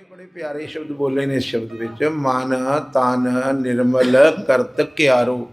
ਅੱਗੇ ਬੜੇ ਪਿਆਰੇ ਸ਼ਬਦ ਬੋਲੇ ਨੇ ਇਸ ਸ਼ਬਦ ਵਿੱਚ। ਮਨ ਤਨ ਨਿਰਮਲ ਕਰਤ ਕਿਆਰੋ।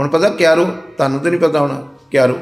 ਹੁਣ ਪਤਾ ਕਿਆਰੋ? ਤੁਹਾਨੂੰ ਤਾਂ ਨਹੀਂ ਪਤਾ ਹੋਣਾ। ਕਿਆਰੋ?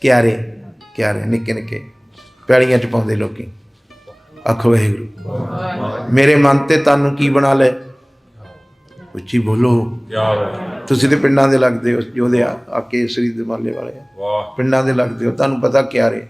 ਕਿਆਰੇ। ਕਿਆਰੇ ਨਿੱਕੇ ਨਿੱਕੇ। ਪੈੜੀਆਂ ਚ ਪਾਉਂਦੇ ਲੋਕੀ। ਆਖੋ ਵਾਹਿਗੁਰੂ। ਮੇਰੇ ਮਨ ਤੇ ਤਨ ਨੂੰ ਕੀ ਬਣਾ ਲੈ? ਉੱਚੀ ਬੋਲੋ। ਤੁਸੀਂ ਤੇ ਪਿੰਡਾਂ ਦੇ ਲੱਗਦੇ ਹੋ ਜਿਹਦੇ ਆ ਆ ਕੇਸਰੀ ਦਮਾਲੇ ਵਾਲੇ ਵਾਹ। ਪਿੰਡਾਂ ਦੇ ਲੱਗਦੇ ਹੋ। ਤੁਹਾਨੂੰ ਪਤਾ ਕਿਆਰੇ।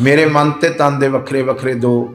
ਮੇਰੇ ਮਨ ਤੇ ਤਨ ਦੇ ਵੱਖਰੇ ਵੱਖਰੇ ਦੋ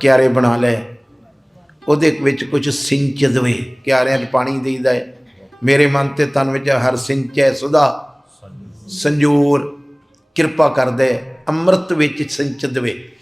ਕਿਆਰੇ। ਬਣਾ ਲੈ ਉਹਦੇ ਵਿੱਚ ਕੁਝ ਸਿੰਚ ਦਵੇ ਕਿਆਰਿਆਂ 'ਚ ਪਾਣੀ ਦੇਈਦਾ ਹੈ ਮੇਰੇ ਮਨ ਤੇ ਤਨ ਵਿੱਚ ਹਰ ਸਿੰਚੈ ਸੁਦਾ ਸੰਜੋਰ ਕਿਰਪਾ ਕਰਦੇ। ਅੰਮ੍ਰਿਤ ਵਿੱਚ ਸਿੰਚ ਦਵੇ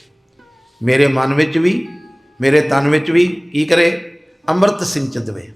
ਮੇਰੇ ਮਨ ਵਿੱਚ ਵੀ ਮੇਰੇ ਤਨ ਵਿੱਚ ਵੀ ਕੀ ਕਰੇ? ਅੰਮ੍ਰਿਤ ਸਿੰਚ ਦਵੇ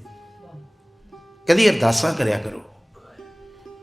ਕਦੀ ਅਰਦਾਸਾਂ ਕਰਿਆ ਕਰੋ।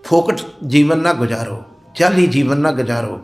ਫੋਕਟ ਜੀਵਨ ਨਾ ਗੁਜ਼ਾਰੋ। ਚਾਲੀ ਜੀਵਨ ਨਾ ਗੁਜ਼ਾਰੋ।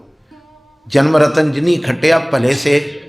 ਜਨਮ ਰਤਨ ਜਿਨੀ ਖਟਿਆ ਭਲੇ ਸੇ।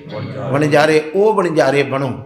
ਵਣਜਾਰੇ ਉਹ ਵਣਜਾਰੇ ਬਣੋ।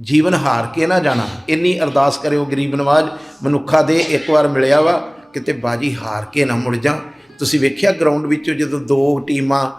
ਜੀਵਨ ਹਾਰ ਕੇ ਨਾ ਜਾਣਾ। ਇੰਨੀ ਅਰਦਾਸ ਕਰਿਓ ਗਰੀਬ ਨਵਾਜ ਮਨੁੱਖਾ ਦੇ ਇੱਕ ਵਾਰ ਮਿਲਿਆ ਵਾ ਕਿਤੇ ਬਾਜੀ ਹਾਰ ਕੇ ਨਾ ਮੁੜ ਜਾ। ਤੁਸੀਂ ਵੇਖਿਆ ਗਰਾਊਂਡ ਵਿੱਚੋਂ ਜਦੋਂ ਦੋ ਟੀਮਾਂ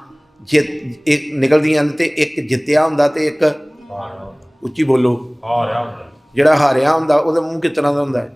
ਜਿੱਤ ਇੱਕ ਨਿਕਲਦੀਆਂ ਤੇ ਇੱਕ ਜਿੱਤਿਆ ਹੁੰਦਾ ਤੇ ਇੱਕ ਉੱਚੀ ਬੋਲੋ। ਆ ਰਿਹਾ ਹੁੰਦਾ। ਜਿਹੜਾ ਹਾਰਿਆ ਹੁੰਦਾ ਉਹਦਾ ਮੂੰਹ ਕਿਸ ਤਰ੍ਹਾਂ ਦਾ ਹੁੰਦਾ? ਹੈ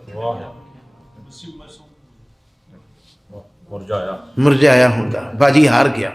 ਮੁਰਝਾਇਆ। ਮੁਰਝਾਇਆ ਹੁੰਦਾ। ਬਾਜੀ ਹਾਰ ਗਿਆ।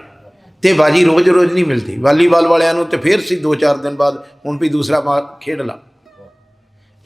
ਤੇ ਬਾਜੀ ਰੋਜ਼-ਰੋਜ਼ ਨਹੀਂ ਮਿਲਦੀ। ਵਾਲੀਬਾਲ ਵਾਲਿਆਂ ਨੂੰ ਤੇ ਫਿਰ ਸੀ 2-4 ਦਿਨ ਬਾਅਦ, ਹੁਣ ਵੀ ਦੂਸਰਾ ਮਾ ਖੇਡ ਲਾ।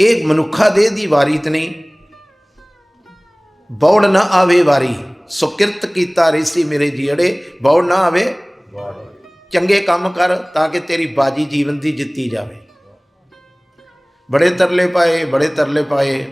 ਇਹ ਮਨੁੱਖਾ ਦੇ ਦੀ ਵਾਰੀ ਤੇ ਨਹੀਂ। ਬੌੜ ਨਾ ਆਵੇ ਵਾਰੀ। ਸੁਕਿਰਤ ਕੀਤਾ ਰਿਸੀ ਮੇਰੇ ਜੀੜੇ, ਬੌੜ ਨਾ ਆਵੇ ਚੰਗੇ ਕੰਮ ਕਰ ਤਾਂ ਕਿ ਤੇਰੀ ਬਾਜੀ ਜੀਵਨ ਦੀ ਜਿੱਤੀ ਜਾਵੇ। ਬੜੇ ਤਰਲੇ ਪਾਏ, ਬੜੇ ਤਰਲੇ ਪਾਏ।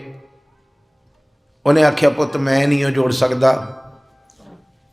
ਉਹਨੇ ਆਖਿਆ, ਪੁੱਤ, ਮੈਂ ਨਹੀਂ ਉਹ ਜੋੜ ਸਕਦਾ।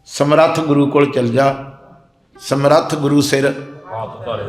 ਸਮਰੱਥ ਗੁਰੂ ਕੋਲ ਚਲ ਜਾ। ਸਮਰੱਥ ਗੁਰੂ ਸਿਰ।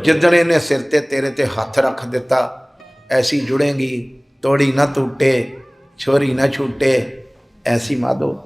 ਜਿੱਦਣ ਇਹਨੇ ਸਿਰ ਤੇ ਤੇਰੇ ਤੇ ਹੱਥ ਰੱਖ ਦਿੱਤਾ ਐਸੀ ਜੁੜੇਗੀ ਤੋੜੀ ਨਾ ਟੂਟੇ ਛੋਰੀ ਨਾ ਛੂਟੇ ਐਸੀ ਮਾਦੋ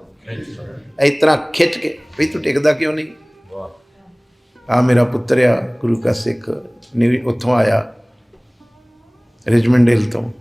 ਇਸ ਤਰ੍ਹਾਂ ਖਿੱਚ ਕੇ ਵੀ ਤੂੰ ਟਿਕਦਾ ਕਿਉਂ ਨਹੀਂ? ਆ ਮੇਰਾ ਪੁੱਤਰ ਆ ਗੁਰੂ ਕਾ ਸਿੱਖ ਨਿਊ ਉੱਥੋਂ ਆਇਆ ਰਿਜਮੰਡ ਹਿੱਲ ਤੋਂ।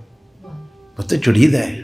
ਪੁੱਤ ਜੁੜੀਦਾ ਹੈ।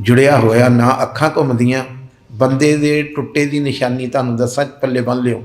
ਜੁੜਿਆ ਹੋਇਆ ਨਾ ਅੱਖਾਂ ਘੁੰਮਦੀਆਂ ਬੰਦੇ ਦੇ ਟੁੱਟੇ ਦੀ ਨਿਸ਼ਾਨੀ ਤੁਹਾਨੂੰ ਦੱਸਾਂ ਪੱਲੇ ਬੰਨ ਲਿਓ।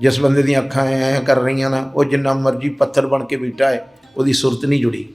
ਜਿਸ ਬੰਦੇ ਦੀਆਂ ਅੱਖਾਂ ਐ ਕਰ ਰਹੀਆਂ ਨਾ, ਉਹ ਜਿੰਨਾ ਮਰਜ਼ੀ ਪੱਥਰ ਬਣ ਕੇ ਬੈਠਾ ਹੈ, ਉਹਦੀ ਸੁਰਤ ਨਹੀਂ ਜੁੜੀ।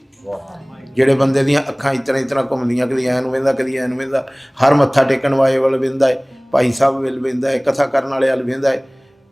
ਜਿਹੜੇ ਬੰਦੇ ਦੀਆਂ ਅੱਖਾਂ ਇਤਨਾ ਇਤਨਾ ਘੁੰਮਦੀਆਂ, ਕਦੀ ਐ ਨੂੰ ਵੇਂਦਾ, ਕਦੀ ਐ ਨੂੰ ਵੇਂਦਾ, ਹਰ ਮੱਥਾ ਟੇਕਣ ਵਾਲੇ ਵੱਲ ਵੇਂਦਾ ਹੈ, ਭਾਈ ਸਾਹਿਬ ਵੱਲ ਵੇਂਦਾ ਹੈ, ਕਥਾ ਕਰਨ ਵਾਲੇ ਵੱਲ ਵੇਂਦਾ ਹੈ,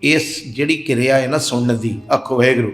ਇਸ ਜਿਹੜੀ ਕਿਰਿਆ ਹੈ ਨਾ ਸੁਣਨ ਦੀ ਆਖੋ ਵਾਹਿਗੁਰੂ,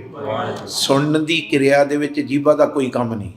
ਸੁਣਨ ਦੀ ਕਿਰਿਆ ਦੇ ਵਿੱਚ ਜੀਭਾ ਦਾ ਕੋਈ ਕੰਮ ਨਹੀਂ।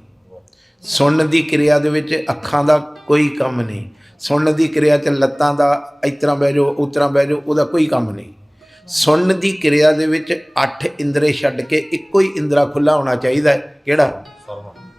ਸੁਣਨ ਦੀ ਕਿਰਿਆ ਦੇ ਵਿੱਚ ਅੱਖਾਂ ਦਾ ਕੋਈ ਕੰਮ ਨਹੀਂ। ਸੁਣਨ ਦੀ ਕਿਰਿਆ 'ਚ ਲੱਤਾਂ ਦਾ ਇਤਰਾ ਬਹਿ ਜਾਓ ਉਤਰਾ ਬਹਿ ਜਾਓ, ਉਹਦਾ ਕੋਈ ਕੰਮ ਨਹੀਂ। ਸੁਣਨ ਦੀ ਕਿਰਿਆ ਦੇ ਵਿੱਚ ਅੱਠ ਇੰਦਰੇ ਛੱਡ ਕੇ ਇੱਕੋ ਹੀ ਇੰਦਰਾ ਖੁੱਲਾ ਹੋਣਾ ਚਾਹੀਦਾ ਹੈ। ਕਿਹੜਾ?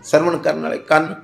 ਸਰਵਣ। ਕਰਨ ਵਾਲੇ ਕੰਨ।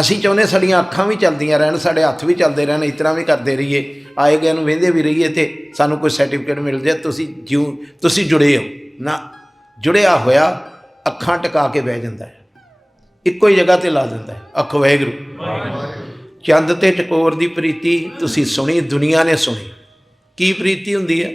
ਅਸੀਂ ਚਾਹੁੰਦੇ ਸਾਡੀਆਂ ਅੱਖਾਂ ਵੀ ਚੱਲਦੀਆਂ ਰਹਿਣ ਸਾਡੇ ਹੱਥ ਵੀ ਚੱਲਦੇ ਰਹਿਣ ਇਸ ਤਰ੍ਹਾਂ ਵੀ ਕਰਦੇ ਰਹੀਏ। ਆਏ ਗਏ ਨੂੰ ਵੇਂਦੇ ਵੀ ਰਹੀਏ ਤੇ ਸਾਨੂੰ ਕੋਈ ਸਰਟੀਫਿਕੇਟ ਮਿਲ ਜਾਏ ਤੁਸੀਂ ਜਿਉ ਤੁਸੀਂ ਜੁੜੇ ਹੋ। ਨਾ ਜੁੜਿਆ ਹੋਇਆ ਅੱਖਾਂ ਟਿਕਾ ਕੇ ਬਹਿ ਜਾਂਦਾ ਹੈ। ਇੱਕੋ ਹੀ ਜਗ੍ਹਾ ਤੇ ਲਾ ਦਿੰਦਾ ਹੈ। ਅੱਖ ਵਾਹਿਗੁਰੂ। ਚੰਦ ਤੇ ਚਕੋਰ ਦੀ ਪ੍ਰੀਤੀ ਤੁਸੀਂ ਸੁਣੀ ਦੁਨੀਆ ਨੇ ਸੁਣੀ। ਕੀ ਪ੍ਰੀਤੀ ਹੁੰਦੀ ਹੈ?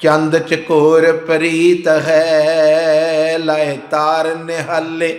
ਚੰਦ ਚਕੋਰ ਪ੍ਰੀਤ ਹੈ, ਲਾਏ ਤਾਰ ਨਿਹਾਲੇ।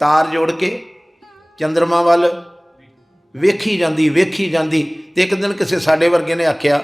ਤਾਰ ਜੋੜ ਕੇ ਚੰਦਰਮਾ ਵੱਲ ਵੇਖੀ ਜਾਂਦੀ ਵੇਖੀ ਜਾਂਦੀ। ਤੇ ਇੱਕ ਦਿਨ ਕਿਸੇ ਸਾਡੇ ਵਰਗੇ ਨੇ ਆਖਿਆ,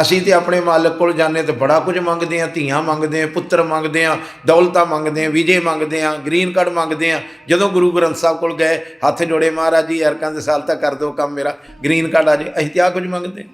ਅਸੀਂ ਤੇ ਆਪਣੇ ਮਾਲਕ ਕੋਲ ਜਾਂਦੇ ਤੇ ਬੜਾ ਕੁਝ ਮੰਗਦੇ ਆ ਧੀਆਂ ਮੰਗਦੇ ਆ ਪੁੱਤਰ ਮੰਗਦੇ ਆ ਦੌਲਤਾਂ ਮੰਗਦੇ ਆ ਵਿਜੇ ਮੰਗਦੇ ਆ ਗ੍ਰੀਨ ਕਾਰਡ ਮੰਗਦੇ ਆ ਜਦੋਂ ਗੁਰੂ ਗ੍ਰੰਥ ਸਾਹਿਬ ਕੋਲ ਗਏ, ਹੱਥ ਜੋੜੇ, ਮਹਾਰਾਜ ਜੀ ਅਰਕਾਂ ਦੇ ਸਾਲ ਤੱਕ ਕਰ ਦਿਓ ਕੰਮ ਮੇਰਾ, ਗ੍ਰੀਨ ਕਾਰਡ ਆ ਜੇ, ਅਸੀਂ ਤੇ ਆ ਕੁਝ ਮੰਗਦੇ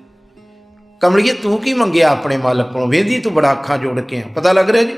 ਕਮਲੀਏ ਤੂੰ ਕੀ ਮੰਗਿਆ ਆਪਣੇ ਮਾਲਕ ਕੋਲੋਂ? ਵੇਂਦੀ ਤੂੰ ਬੜਾ ਅੱਖਾਂ ਜੋੜ ਕੇ ਆ। ਪਤਾ ਲੱਗ ਰਿਹਾ ਜੀ?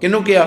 ਕਿਹਨੂੰ ਕਿਹਾ?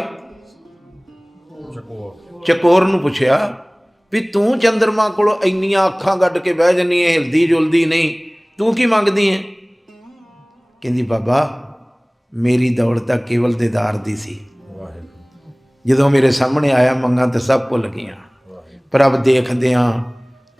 ਚਕੋਰ। ਨੂੰ ਪੁੱਛਿਆ ਵੀ ਤੂੰ ਚੰਦਰਮਾ ਕੋਲੋਂ ਇੰਨੀਆਂ ਅੱਖਾਂ ਗੱਡ ਕੇ ਬਹਿ ਜੰਨੀ ਹੈ ਹਿਲਦੀ ਜੁਲਦੀ ਨਹੀਂ। ਤੂੰ ਕੀ ਮੰਗਦੀ ਹੈ ਕਹਿੰਦੀ ਬਾਬਾ ਮੇਰੀ ਦੌੜ ਤਾਂ ਕੇਵਲ ਦੀਦਾਰ ਦੀ ਸੀ। ਜਦੋਂ ਮੇਰੇ ਸਾਹਮਣੇ ਆਇਆ ਮੰਗਾਂ ਤੇ ਸਭ ਭੁੱਲ ਗਈਆਂ। ਪ੍ਰਭ ਦੇਖਦਿਆਂ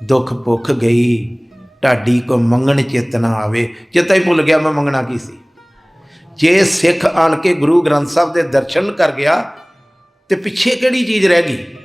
ਦੁੱਖ ਭੁੱਖ ਗਈ। ਢਾਡੀ ਕੋ ਮੰਗਣ ਚੇਤਨਾ ਆਵੇ। ਚੇਤਾ ਹੀ ਭੁੱਲ ਗਿਆ ਮੈਂ ਮੰਗਣਾ ਕੀ ਸੀ। ਜੇ ਸਿੱਖ ਆਣ ਕੇ ਗੁਰੂ ਗ੍ਰੰਥ ਸਾਹਿਬ ਦੇ ਦਰਸ਼ਨ ਕਰ ਗਿਆ, ਤੇ ਪਿੱਛੇ ਕਿਹੜੀ ਚੀਜ਼ ਰਹਿ ਗਈ?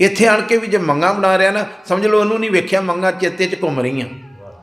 ਇੱਥੇ ਆਣ ਕੇ ਵੀ ਜੇ ਮੰਗਾ ਬਣਾ ਰਿਹਾ ਨਾ, ਸਮਝ ਲਓ ਉਹਨੂੰ ਨਹੀਂ ਵੇਖਿਆ, ਮੰਗਾ ਚੇਤੇ 'ਚ ਘੁੰਮ ਰਹੀਆਂ।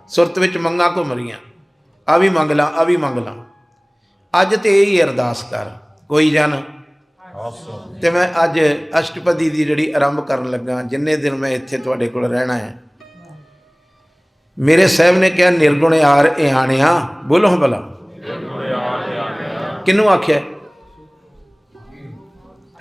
ਸੁਰਤ ਵਿੱਚ ਮੰਗਾ ਘੁੰਮ ਰਹੀਆਂ। ਆ ਵੀ ਮੰਗ ਲਾਂ, ਆ ਵੀ ਮੰਗ ਲਾਂ। ਅੱਜ ਤੇ ਇਹ ਹੀ ਅਰਦਾਸ ਕਰ, ਕੋਈ ਜਨ। ਆਸੋ ਤੇ ਮੈਂ ਅੱਜ ਅਸ਼ਟਪਦੀ ਦੀ ਜਿਹੜੀ ਆਰੰਭ ਕਰਨ ਲੱਗਾ, ਜਿੰਨੇ ਦਿਨ ਮੈਂ ਇੱਥੇ ਤੁਹਾਡੇ ਕੋਲ ਰਹਿਣਾ ਹੈ ਮੇਰੇ ਸਾਹਿਬ ਨੇ ਕਿਹਾ, ਨਿਰਗੁਣ ਯਾਰ ਇਹਾਣਿਆ ਬੋਲੋ ਭਲਾ। ਕਿਹਨੂੰ ਆਖਿਆ?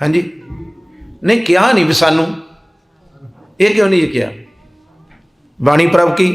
ਹਾਂਜੀ। ਨਹੀਂ, ਕਿਹਾ ਨਹੀਂ ਵੀ ਸਾਨੂੰ। ਇਹ ਕਿਉਂ ਨਹੀਂ ਕਿਹਾ? ਬਾਣੀ ਪ੍ਰਭ ਕੀ?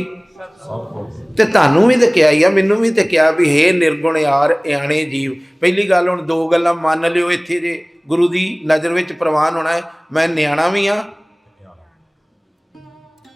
ਸਭ ਤੇ ਤੁਹਾਨੂੰ ਵੀ ਤੇ ਕਿਹਾ ਹੀ ਆ, ਮੈਨੂੰ ਵੀ ਤੇ ਕਿਹਾ ਵੀ ਹੇ ਨਿਰਗੁਣ ਯਾਰ ਇਆਣੇ ਜੀਵ। ਪਹਿਲੀ ਗੱਲ ਹੁਣ ਦੋ ਗੱਲਾਂ ਮੰਨ ਲਿਓ ਇੱਥੇ ਜੇ ਗੁਰੂ ਦੀ ਨਜ਼ਰ ਵਿੱਚ ਪ੍ਰਵਾਨ ਹੋਣਾ ਹੈ। ਮੈਂ ਨਿਆਣਾ ਵੀ ਆ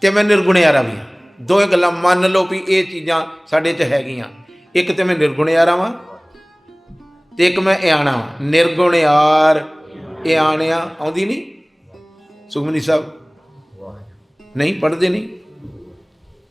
ਤੇ ਮੈਂ ਨਿਰਗੁਣ ਯਾਰਾ ਵੀ ਆ ਦੋਵੇਂ ਗੱਲਾਂ ਮੰਨ ਲਓ ਵੀ ਇਹ ਚੀਜ਼ਾਂ ਸਾਡੇ 'ਚ ਹੈਗੀਆਂ। ਇੱਕ ਤੇ ਮੈਂ ਨਿਰਗੁਣਿਆਰਾ ਵਾਂ ਤੇ ਇੱਕ ਮੈਂ ਇਆਣਾ ਵਾਂ। ਨਿਰਗੁਣਿਆਰ ਇਆਣਿਆ ਆਉਂਦੀ ਨਹੀਂ ਸੁਖਮਨੀ ਸਾਹਿਬ। ਨਹੀਂ, ਪੜ੍ਹਦੇ ਨਹੀਂ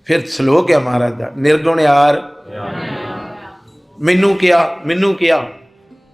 ਫਿਰ ਸ਼ਲੋਕ ਹੈ ਮਹਾਰਾਜ ਦਾ, ਨਿਰਗੁਣ ਮੈਨੂੰ ਕਿਹਾ ਮੈਨੂੰ ਕਿਹਾ,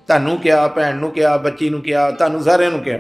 ਤੁਹਾਨੂੰ ਕਿਹਾ, ਭੈਣ ਨੂੰ ਕਿਹਾ, ਬੱਚੀ ਨੂੰ ਕਿਹਾ, ਤੁਹਾਨੂੰ ਸਾਰਿਆਂ ਨੂੰ ਕਿਹਾ।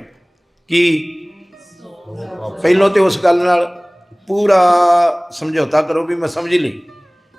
ਕਿ? ਪਹਿਲਾਂ ਤੇ ਉਸ ਗੱਲ ਨਾਲ ਪੂਰਾ ਸਮਝੌਤਾ ਕਰੋ ਵੀ ਮੈਂ ਸਮਝ ਲਈ।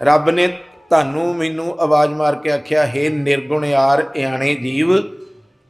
ਰੱਬ ਨੇ ਤੁਹਾਨੂੰ ਮੈਨੂੰ ਆਵਾਜ਼ ਮਾਰ ਕੇ ਆਖਿਆ ਹੈ ਨਿਰਗੁਣ ਯਾਰ ਇਆਣੇ ਜੀਵ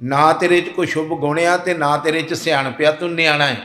ਨਾ ਤੇਰੇ 'ਚ ਕੋਈ ਸ਼ੁਭ ਗੁਣ ਆ ਤੇ ਨਾ ਤੇਰੇ 'ਚ ਸਿਆਣਪਿਆ ਤੂੰ ਨਿਆਣਾ ਹੈ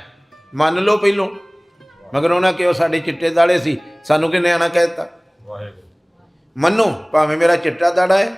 ਮੰਨ ਲਓ ਪਹਿਲੋਂ। ਮਗਰ ਉਹਨਾਂ ਕਿਹਾ ਸਾਡੇ ਚਿੱਟੇ ਦਾੜੇ ਸੀ ਸਾਨੂੰ ਕਿ ਨਿਆਣਾ ਕਹਿ ਦਿੱਤਾ? ਵਾਹਿਗੁਰੂ। ਮੰਨੋ ਭਾਵੇਂ ਮੇਰਾ ਚਿੱਟਾ ਦਾੜਾ ਹੈ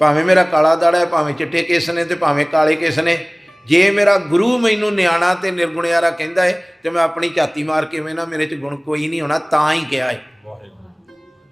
ਭਾਵੇਂ ਮੇਰਾ ਕਾਲਾ ਦਾੜਾ ਹੈ ਭਾਵੇਂ ਚਿੱਟੇ ਕੇਸ ਨੇ ਤੇ ਭਾਵੇਂ ਕਾਲੇ ਕੇਸ ਨੇ। ਜੇ ਮੇਰਾ ਗੁਰੂ ਮੈਨੂੰ ਨਿਆਣਾ ਤੇ ਨਿਰਗੁਣਿਆਰਾ ਕਹਿੰਦਾ ਹੈ ਤੇ ਮੈਂ ਆਪਣੀ ਝਾਤੀ ਮਾਰ ਕੇ ਵੇ ਨਾ ਮੇਰੇ 'ਚ ਗੁਣ ਕੋਈ ਨਹੀਂ ਹੋਣਾ ਤਾਂ ਹੀ ਕਿਹਾ ਹੈ ਵਾਹਿਗੁਰੂ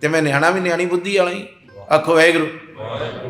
ਤੇ ਮੈਂ ਨਿਆਣਾ ਵੀ ਨਿਆਣੀ ਬੁੱਧੀ ਵਾਲਾ ਹੀ ਆਖੋ ਵਾਹਿਗੁਰੂ।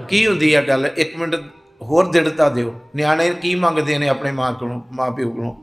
ਕੀ ਹੁੰਦੀ ਹੈ ਗੱਲ? ਇੱਕ ਮਿੰਟ ਹੋਰ ਦਿੜਤਾ ਦਿਓ। ਨਿਆਣੇ ਕੀ ਮੰਗਦੇ ਨੇ ਆਪਣੇ ਮਾਂ ਕੋਲੋਂ ਮਾਂ ਪਿਓ ਕੋਲੋਂ?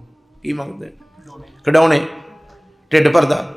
ਕੀ ਮੰਗਦੇ? ਖਿਡੌਣੇ। ਢਿੱਡ ਭਰਦਾ।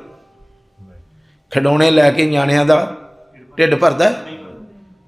ਖਿਡੌਣੇ ਲੈ ਕੇ ਨਿਆਣਿਆਂ ਦਾ ਢਿੱਡ ਭਰਦਾ।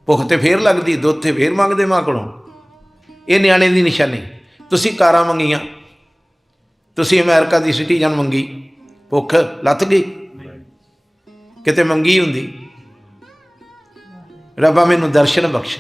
ਭੁੱਖ ਤੇ ਫੇਰ ਲੱਗਦੀ ਦੁੱਧ ਤੇ ਫੇਰ ਮੰਗਦੇ ਮਾਂ ਕੋਲੋਂ। ਇਹ ਨਿਆਣੇ ਦੀ ਨਿਸ਼ਾਨੀ। ਤੁਸੀਂ ਕਾਰਾਂ ਮੰਗੀਆਂ। ਤੁਸੀਂ ਅਮਰੀਕਾ ਦੀ ਸਿਟੀਜ਼ਨ ਮੰਗੀ। ਭੁੱਖ ਲੱਥ ਗਈ। ਕਿਤੇ ਮੰਗੀ ਹੁੰਦੀ। ਰੱਬਾ ਮੈਨੂੰ ਦਰਸ਼ਨ ਬਖਸ਼।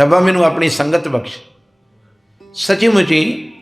ਰੱਬਾ ਮੈਨੂੰ ਆਪਣੀ ਸੰਗਤ ਬਖਸ਼। ਸੱਚੀ ਮੁੱਚੀ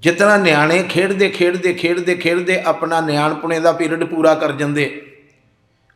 ਜਿਤਨਾ ਨਿਆਣੇ ਖੇਡਦੇ ਖੇਡਦੇ ਖੇਡਦੇ ਖੇਡਦੇ ਆਪਣਾ ਨਿਆਣਪੁਣੇ ਦਾ ਪੀਰੀਅਡ ਪੂਰਾ ਕਰ ਜਾਂਦੇ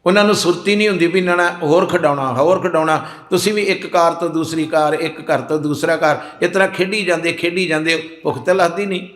ਉਹਨਾਂ ਨੂੰ ਸੁਰਤੀ ਨਹੀਂ ਹੁੰਦੀ ਵੀ ਨਾ ਹੋਰ ਖਡਾਉਣਾ ਹੋਰ ਖਡਾਉਣਾ। ਤੁਸੀਂ ਵੀ ਇੱਕ ਕਾਰ ਤੋਂ ਦੂਸਰੀ ਕਾਰ, ਇੱਕ ਘਰ ਤੋਂ ਦੂਸਰਾ ਕਾਰ ਇਸ ਤਰ੍ਹਾਂ ਖੇਡੀ ਜਾਂਦੇ ਖੇਡੀ ਜਾਂਦੇ ਭੁੱਖ ਤਾਂ ਲੱਗਦੀ ਨਹੀਂ।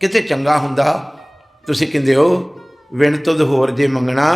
ਕਿਤੇ ਚੰਗਾ ਹੁੰਦਾ, ਤੁਸੀਂ ਕਹਿੰਦੇ ਹੋ, ਵਿਣ ਤੁਧ ਹੋਰ ਜੇ ਮੰਗਣਾ,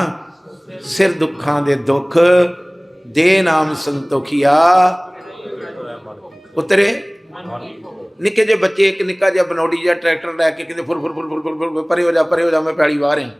ਸਿਰ ਦੁੱਖਾਂ ਦੇ ਦੁੱਖ, ਦੇ ਨਾਮ ਸੰਤੋਖੀਆ। ਉਤਰੇ? ਨਿੱਕੇ ਜਿਹੇ ਬੱਚੇ, ਇੱਕ ਨਿੱਕਾ ਜਿਹਾ ਬਨੋੜੀ ਜਿਹਾ ਟਰੈਕਟਰ ਲੈ ਕੇ ਕਹਿੰਦੇ ਫੁਰ ਫੁਰ ਫੁਰ ਫੁਰ ਫੁਰ ਫੁਰ, ਪਰੇ ਹੋ ਜਾ, ਪਰੇ ਹੋ ਜਾ, ਮੈਂ ਪੈਲੀ ਵਾਹ ਰਿਹਾ।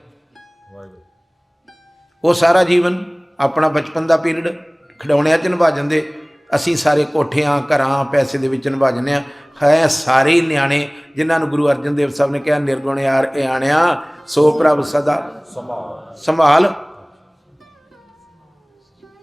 ਉਹ ਸਾਰਾ ਜੀਵਨ ਆਪਣਾ ਬਚਪਨ ਦਾ ਪੀਰੀਅਡ ਖਿਡੌਣਿਆਂ 'ਚ ਨਿਭਾ ਜਾਂਦੇ। ਅਸੀਂ ਸਾਰੇ ਕੋਠਿਆਂ ਘਰਾਂ ਪੈਸੇ ਦੇ ਵਿੱਚ ਨਿਭਾ ਜਾਂਦੇ ਆ ਹੈ ਸਾਰੇ ਨਿਆਣੇ ਜਿਨ੍ਹਾਂ ਨੂੰ ਗੁਰੂ ਅਰਜਨ ਦੇਵ ਸਾਹਿਬ ਨੇ ਕਿਹਾ ਨਿਰਗੁਣ ਯਾਰ ਇਹ ਆਣਿਆ ਸੋ ਪ੍ਰਭ ਸਦਾ ਸੰਭਾਲ ਸੰਭਾਲ।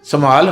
ਸੰਭਾਲ।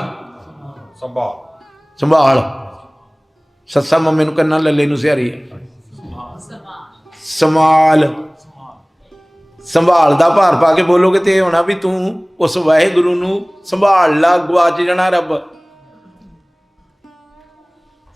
ਸੰਭਾਲ। ਸੰਭਾਲ। ਸੱਸਾ ਮੰਮੀ ਨੂੰ ਕੰਨਾਂ ਲੱਲੇ ਨੂੰ ਸਿਹਾਰੀ ਹੈ। ਸੰਭਾਲ। ਸੰਭਾਲ। ਸੰਭਾਲ ਦਾ ਭਾਰ ਪਾ ਕੇ ਬੋਲੋਗੇ ਤੇ ਇਹ ਹੋਣਾ ਵੀ ਤੂੰ ਉਸ ਵਾਹਿਗੁਰੂ ਨੂੰ ਸੰਭਾਲ ਲਾ ਗਵਾਚ ਜਾਣਾ ਰੱਬ।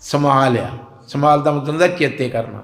ਸੰਭਾਲਿਆ। ਸੰਭਾਲ ਦਾ ਮਤਲਬ ਹੁੰਦਾ ਚੇਤੇ ਕਰਨਾ।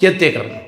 ਚੇਤੇ ਕਰਨਾ।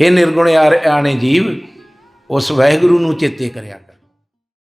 ਇਹ ਨਿਰਗੁਣ ਯਾਰ, ਆਣੇ ਜੀਵ, ਉਸ ਵਾਹਿਗੁਰੂ ਨੂੰ ਚੇਤੇ ਕਰਿਆ